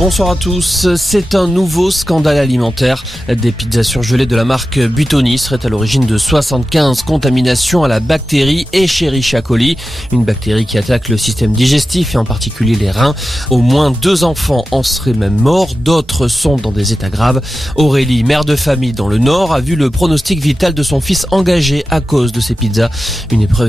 Bonsoir à tous. C'est un nouveau scandale alimentaire. Des pizzas surgelées de la marque Butoni seraient à l'origine de 75 contaminations à la bactérie Escherichia coli, une bactérie qui attaque le système digestif et en particulier les reins. Au moins deux enfants en seraient même morts, d'autres sont dans des états graves. Aurélie, mère de famille dans le Nord, a vu le pronostic vital de son fils engagé à cause de ces pizzas. Une épreuve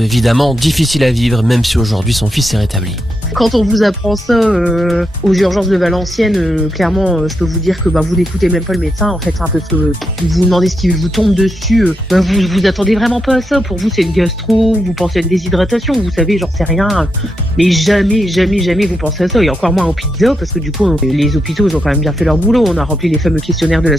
évidemment difficile à vivre, même si aujourd'hui son fils est rétabli. Quand on vous apprend ça euh, aux urgences de Valenciennes, euh, clairement, euh, je peux vous dire que bah, vous n'écoutez même pas le médecin, en fait, hein, parce que vous vous demandez ce qui vous tombe dessus. bah, vous vous attendez vraiment pas à ça. Pour vous, c'est une gastro, vous pensez à une déshydratation, vous savez, j'en sais rien. Mais jamais, jamais, jamais vous pensez à ça. Et encore moins aux pizzas, parce que du coup, les hôpitaux, ils ont quand même bien fait leur boulot. On a rempli les fameux questionnaires de la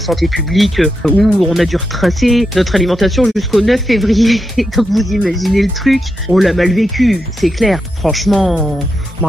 santé publique où on a dû retracer notre alimentation jusqu'au 9 février. Donc vous imaginez le truc. On l'a mal vécu, c'est clair. Franchement,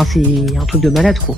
c'est un truc de malade, quoi.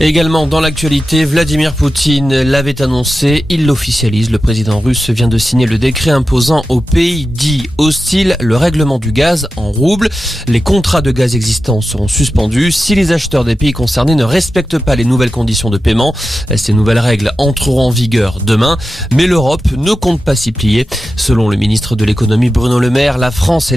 Également dans l'actualité, Vladimir Poutine l'avait annoncé, il l'officialise. Le président russe vient de signer le décret imposant aux pays dits hostiles le règlement du gaz en rouble. Les contrats de gaz existants seront suspendus si les acheteurs des pays concernés ne respectent pas les nouvelles conditions de paiement. Ces nouvelles règles entreront en vigueur demain, mais l'Europe ne compte pas s'y plier. Selon le ministre de l'économie Bruno Le Maire, la France et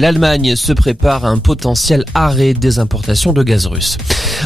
l'Allemagne se préparent à un potentiel arrêt des importations de gaz russe.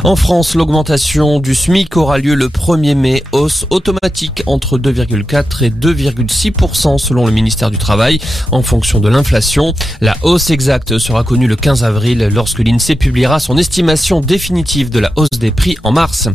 En France, l'augmentation du SMIC aura lieu le 1er mai, hausse automatique entre 2,4 et 2,6% selon le ministère du Travail en fonction de l'inflation. La hausse exacte sera connue le 15 avril lorsque l'INSEE publiera son estimation définitive de la hausse des prix en mars.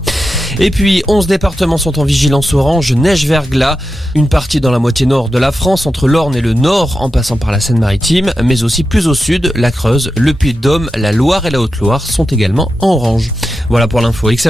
Et puis, 11 départements sont en vigilance orange, neige-verglas, une partie dans la moitié nord de la France, entre l'Orne et le Nord, en passant par la Seine-Maritime, mais aussi plus au sud, la Creuse, le Puy-de-Dôme, la Loire et la Haute-Loire sont également en orange. Voilà pour l'info. Excellent.